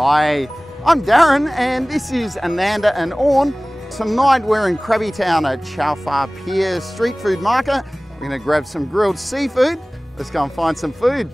Hi, I'm Darren and this is Ananda and Orn. Tonight we're in Krabi Town at Chao Fah Pier Street Food Market. We're gonna grab some grilled seafood. Let's go and find some food.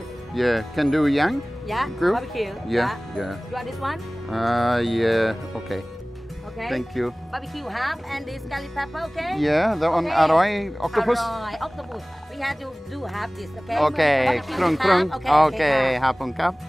food. Yeah, can do yang? Yeah, group? barbecue. Yeah, yeah. You want this one? Uh, yeah, okay. Okay. Thank you. Barbecue ham and this garlic pepper, okay? Yeah, that one okay. octopus. Aroy octopus. We have to do half this, okay? Okay, krung krung. Okay, okay, hapon okay. kap.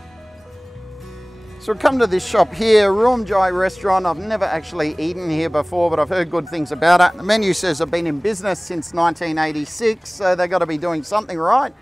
So come to this shop here, Roomjai restaurant. I've never actually eaten here before, but I've heard good things about it. The menu says they've been in business since 1986, so they've got to be doing something right.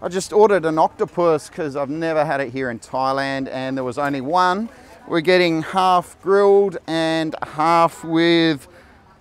I just ordered an octopus because I've never had it here in Thailand and there was only one. We're getting half grilled and half with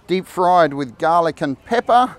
deep fried with garlic and pepper.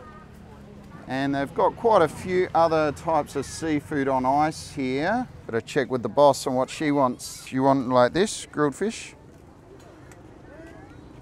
And they've got quite a few other types of seafood on ice here. Better check with the boss on what she wants. You want like this, grilled fish?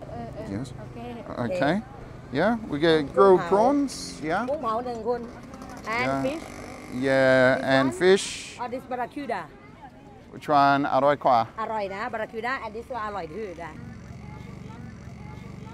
Uh, uh, yes. okay Okay. Yeah, we get grilled prawns. Yeah. กุ้ yeah, this and one? fish. Oh, this barracuda. Which one? Aroy kwa? Aroy na, barracuda, and this one aroy good. Ah.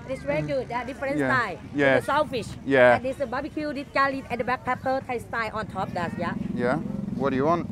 This very mm. good, uh, different yeah. style. Yeah. The saltfish. Yeah. And this barbecue, this garlic, and the black pepper Thai style on top. that's yeah. Yeah. What do you want?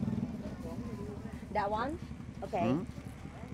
That one. Okay. Mm.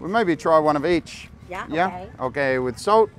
We maybe try one of each. Yeah. Yeah. Okay, okay with salt.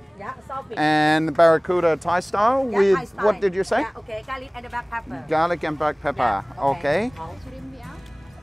And barracuda Thai style yeah, with, style. what did you say? Yeah, okay, garlic and black pepper. Garlic and black pepper, yeah, okay. okay.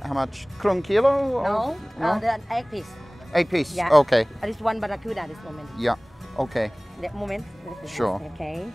How much? Krung kilo? No, uh, no? Uh, the eight piece. Eight piece, yeah. okay. At least one barracuda this moment. Yeah, okay. That moment. Sure. Okay.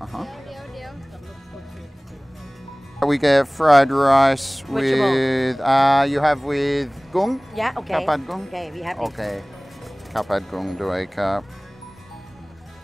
Uh-huh. We get fried rice with, uh, you have with gung? Yeah, okay. Kapad gung? Okay, we have Okay. It. Kapad gung, do I cup?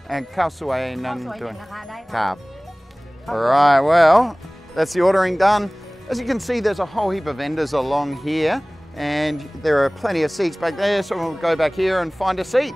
and khao suay nan kap. All right, well, that's the ordering done. As you can see, there's a whole heap of vendors along here and there are plenty of seats back there, so we'll go back here and find a seat.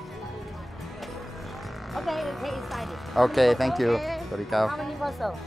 Okay, okay, excited. Okay, thank you. Okay. How many parcel?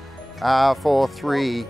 Uh, four, three,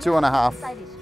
two and a half. three, two and a half.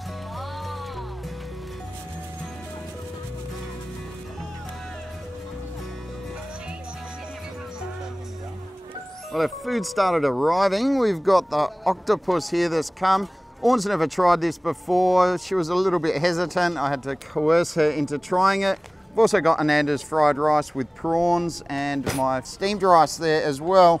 Well, our food started arriving. We've got the octopus here that's come. Orn's never tried this before. She was a little bit hesitant. I had to coerce her into trying it. I've also got Ananda's fried rice with prawns and my steamed rice there as well.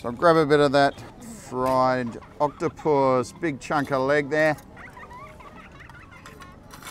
So I'll grab a bit of that fried octopus, big chunk of leg there.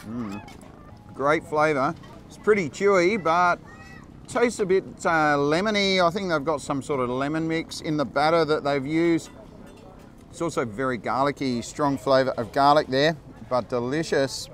Mm, great flavour. It's pretty chewy, but tastes a bit uh, lemony. I think they've got some sort of lemon mix in the batter that they've used. It's also very garlicky, strong flavour of garlic there, but delicious.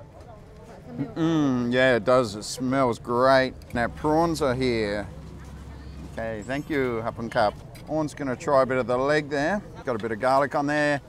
Mm, yeah, it does. It smells great. Now prawns are here. Okay, thank you, Happen Cup. Orn's gonna try a bit of the leg there. Got a bit of garlic on there.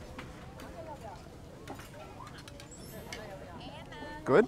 Good.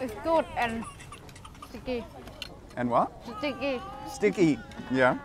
It's good and sticky. And what? Sticky. Sticky, yeah.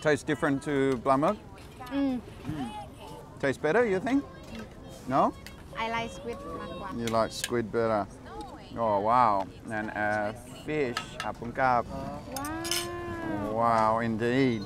Tastes different to blamuk? Mm. mm. Tastes better, you think? No? I like squid better. You like squid better. Oh, wow. And uh, fish, apungkap. Wow. Wow, indeed.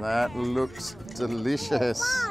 That looks delicious.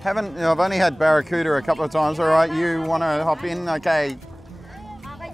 Haven't, I've only had barracuda a couple of times, all right? You want to hop in? Okay,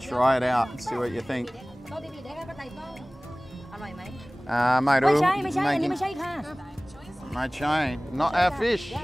try it out and see what you think. Uh, mate, making, my chain, not our fish.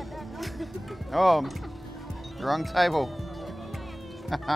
Oh, wrong table.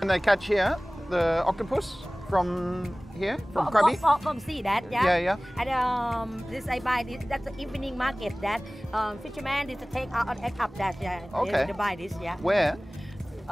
and they catch here the octopus from here from, from Krabi? From, from, sea, that yeah. Yeah, yeah. And um, this I buy this. That's the evening market that um, fishermen did to take out and up that yeah. Okay. They buy this yeah. Where?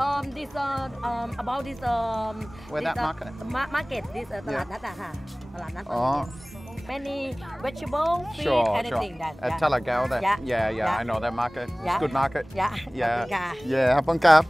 Um, this uh, um, about this um. Where this, that uh, market? ma- market this uh, ตลาด Yeah. นัดอะค่ะตลาดนัด Oh. many vegetable fish Sure, anything sure. that At yeah. Talagal there. Yeah, yeah, yeah, yeah. I know that market. It's Yeah. a good market. yeah Yeah. ขอบคุณค่ะ Yeah, Happen Cup.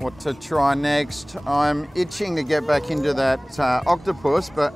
What to try next? I'm itching to get back into that uh, octopus, but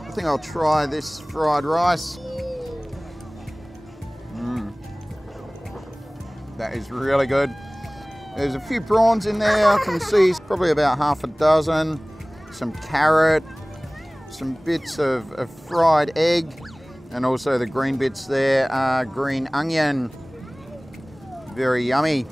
I think I'll try this fried rice. Mmm. That is really good. There's a few prawns in there. I can see probably about half a dozen. Some carrot, some bits of, of fried egg, and also the green bits there are green onion. Very yummy.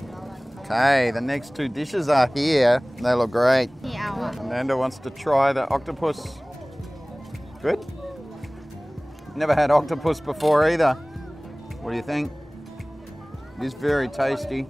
Hey, the next two dishes are here. They look great. Yeah. Ananda wants to try the octopus. Good? Never had octopus before either. What do you think? It is very tasty.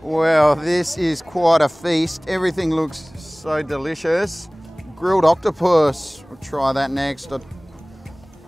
Well, this is quite a feast. Everything looks so delicious. Grilled octopus, we'll try that next. I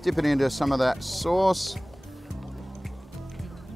dip it into some of that sauce.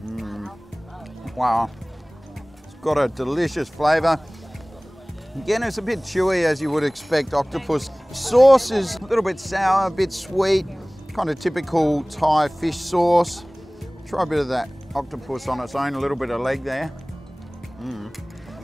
Mm. Wow. It's got a delicious flavour. Again, it's a bit chewy as you would expect octopus. Sauce is a little bit sour, a bit sweet, kind of typical Thai fish sauce. Try a bit of that octopus on its own, a little bit of leg there. Mm.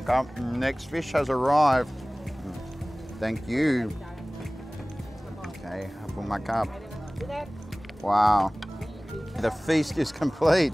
Okay, next fish has arrived. Thank you. Okay, I put Wow. The feast is complete.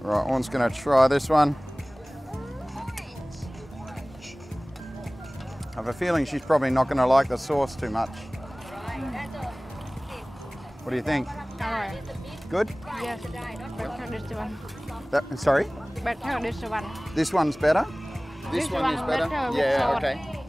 Right, one's gonna try this one. I have a feeling she's probably not gonna like the sauce too much. What do you think? Alright. Good? Yes. That, sorry? This one. This one's better? This, this one, one, is better? better yeah, okay.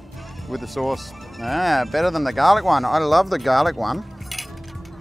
With the sauce. Ah, better than the garlic one. I love the garlic one.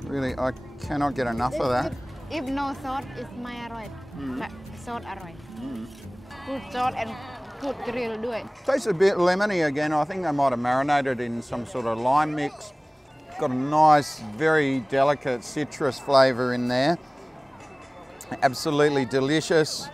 Really, I cannot get enough of that. If, if, no salt, it's my aroid. Mm. Salt aroid. Mm. Good salt and good grill do it. Tastes a bit lemony again. I think they might have marinated in some sort of lime mix. Got a nice, very delicate citrus flavour in there. Absolutely delicious.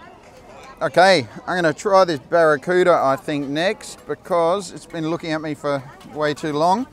Okay, I'm going to try this barracuda, I think, next because it's been looking at me for way too long.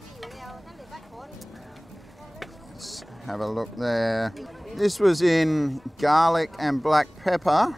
Have a look there. This was in garlic and black pepper.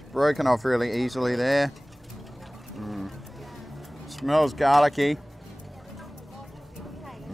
It's broken off really easily there. Mm. Smells garlicky.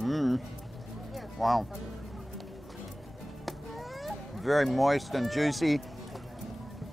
Mmm. Wow. Very moist and juicy.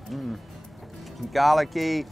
Mmm. Garlicky.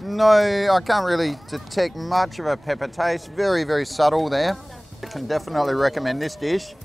No, I can't really detect much of a pepper taste. Very, very subtle there. I can definitely recommend this dish.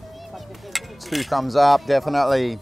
Two thumbs up, definitely.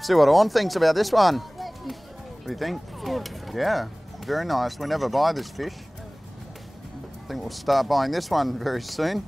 See what Orn thinks about this one. What do you think? Good. Yeah, very nice. We never buy this fish. I think we'll start buying this one very soon.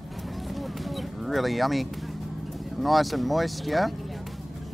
Really yummy. Nice and moist, yeah?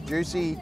Juicy.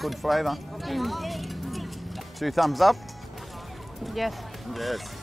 Good flavour. Two thumbs up. Yes. Yes.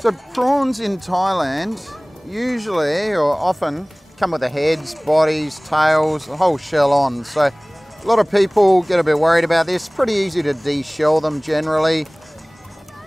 So prawns in Thailand usually or often come with the heads, bodies, tails, the whole shell on. So a lot of people get a bit worried about this. Pretty easy to de-shell them generally.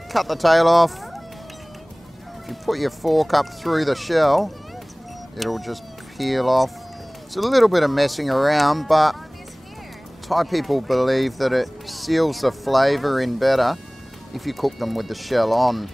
Cut the tail off. If you put your fork up through the shell, it'll just peel off. It's a little bit of messing around, but Thai people believe that it seals the flavour in better if you cook them with the shell on.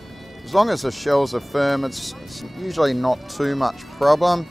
As long as the shells are firm, it's, it's usually not too much problem.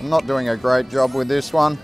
I'm not doing a great job with this one.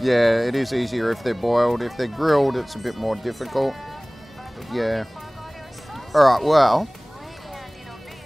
Yeah, it is easier if they're boiled. If they're grilled, it's a bit more difficult. But yeah. All right, well,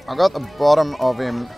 I got the bottom of him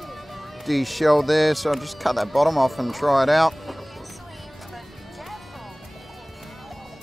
de-shelled there, so I'll just cut that bottom off and try it out.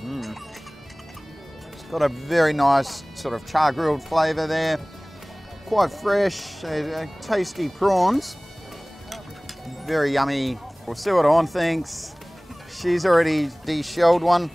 Mm. It's got a very nice sort of char grilled flavour there. Quite fresh, tasty prawns very yummy. We'll see what Anne thinks. She's already de-shelled one.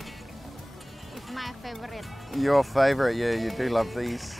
It's my favourite. Your favourite, yeah, you do love these.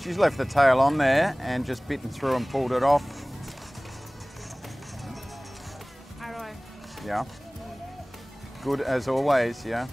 She's left the tail on there and just bitten through and pulled it off. Yeah. Good as always, yeah.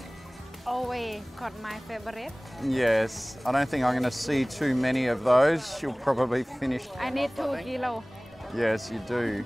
Always got my favorite. Yes, I don't think I'm going to see too many of those. She'll probably finish. I need two kilo. Yes, you do.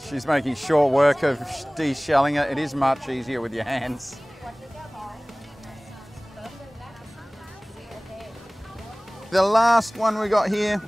She's making short work of de-shelling it. It is much easier with your hands. The last one we got here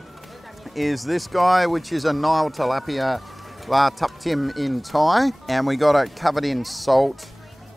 is this guy, which is a Nile tilapia la tup tim in Thai. And we got it covered in salt,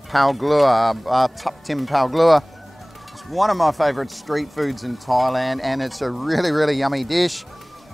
pao glua, uh, tup tim pao glua. One of my favourite street foods in Thailand and it's a really, really yummy dish.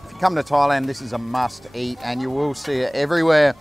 If you come to Thailand, this is a must eat and you will see it everywhere.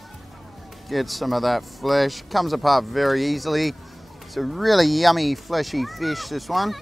Get some of that flesh, comes apart very easily. It's a really yummy, fleshy fish, this one.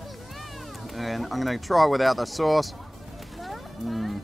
And I'm gonna try without the sauce. Mm.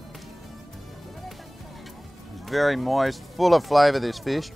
It's very moist, full of flavour, this fish.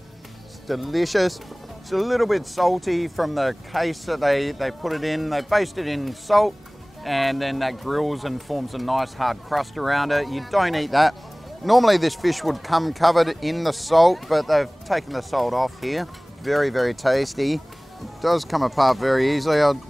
It's delicious. It's a little bit salty from the case that they, they put it in. They baste it in salt and then that grills and forms a nice hard crust around it. You don't eat that. Normally this fish would come covered in the salt, but they've taken the salt off here. Very, very tasty. It does come apart very easily. I'll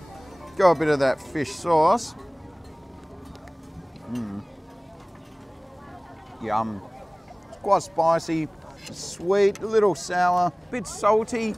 go a bit of that fish sauce. Mm. Yum. It's quite spicy, sweet, a little sour, a bit salty.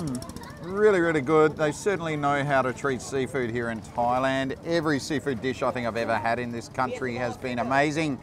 Mm. Really, really good. They certainly know how to treat seafood here in Thailand. Every seafood dish I think I've ever had in this country has been amazing.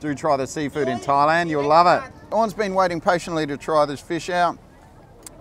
Do try the seafood in Thailand, you'll love it. Dawn's been waiting patiently to try this fish out.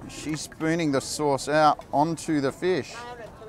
She's spooning the sauce out onto the fish.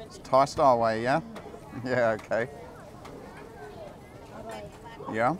It's Thai style way, yeah? Yeah, okay. Yeah?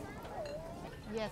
yes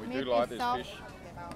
We Meat is soft.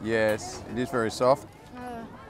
Yes, it is very soft. เ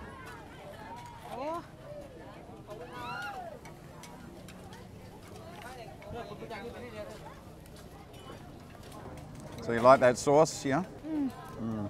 So you like that sauce, yeah? Mm. Mm.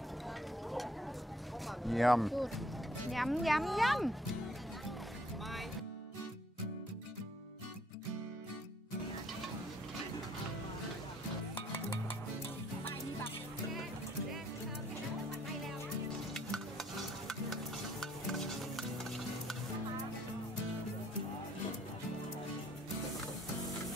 Yum. Yum, yum, yum.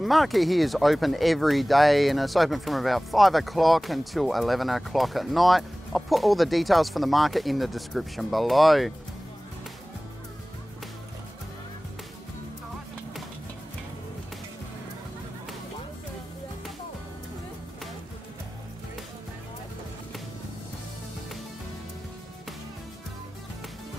The market here is open every day and it's open from about 5 o'clock until 11 o'clock at night. I'll put all the details for the market in the description below.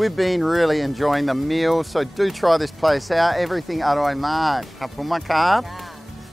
We've been really enjoying the meal, so do try this place out. Everything Aroy Mark, Kapumaka.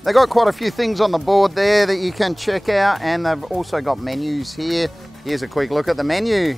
They've got quite a few things on the board there that you can check out, and they've also got menus here. Here's a quick look at the menu.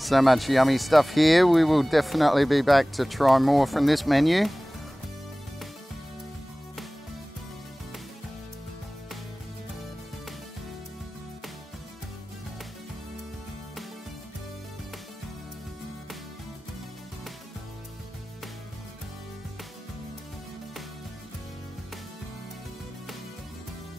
So much yummy stuff here. We will definitely be back to try more from this menu.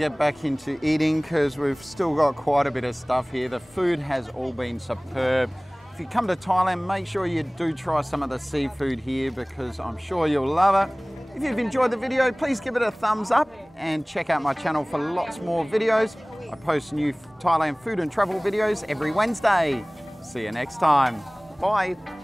Get back into eating because we've still got quite a bit of stuff here. The food has all been superb. If you come to Thailand, make sure you do try some of the seafood here because I'm sure you'll love it. If you've enjoyed the video, please give it a thumbs up and check out my channel for lots more videos. I post new Thailand food and travel videos every Wednesday. See you next time. Bye.